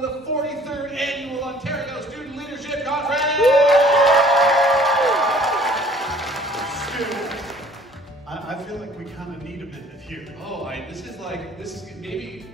for the 43rd Annual Ontario Student Leadership Conference. Students, I, I feel like we kind of need a minute here. Oh, I, this is like, this is maybe,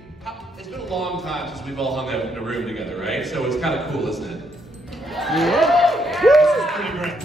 it's been a long time since we've all hung out in a room together, right? So it's kind of cool, isn't it? Yeah. This is pretty great.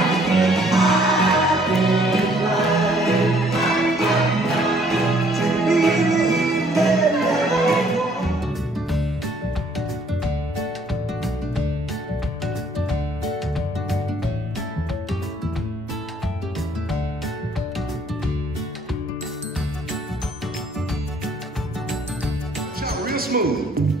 Smooth.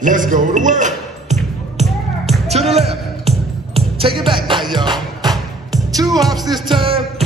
Let's go to work. To the left. Take it back now, y'all. Two hops this time.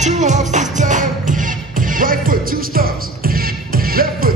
Two hops this time. Right foot, two stumps. Left foot,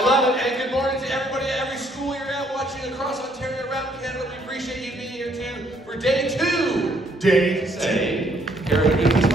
I love it, and good morning to everybody at every school you're at, watching across Ontario, around Canada. We appreciate you being here too for day two. Day Say, here we goodness.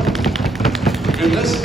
Goodness.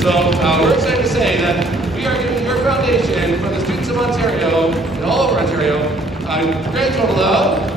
So uh, we're excited to say that we are giving your foundation for the students of Ontario and all over Ontario a grand total of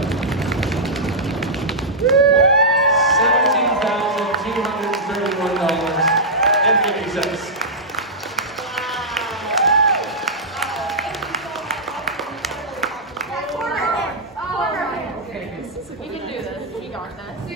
So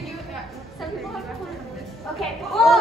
Oh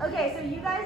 uh, Okay, so you guys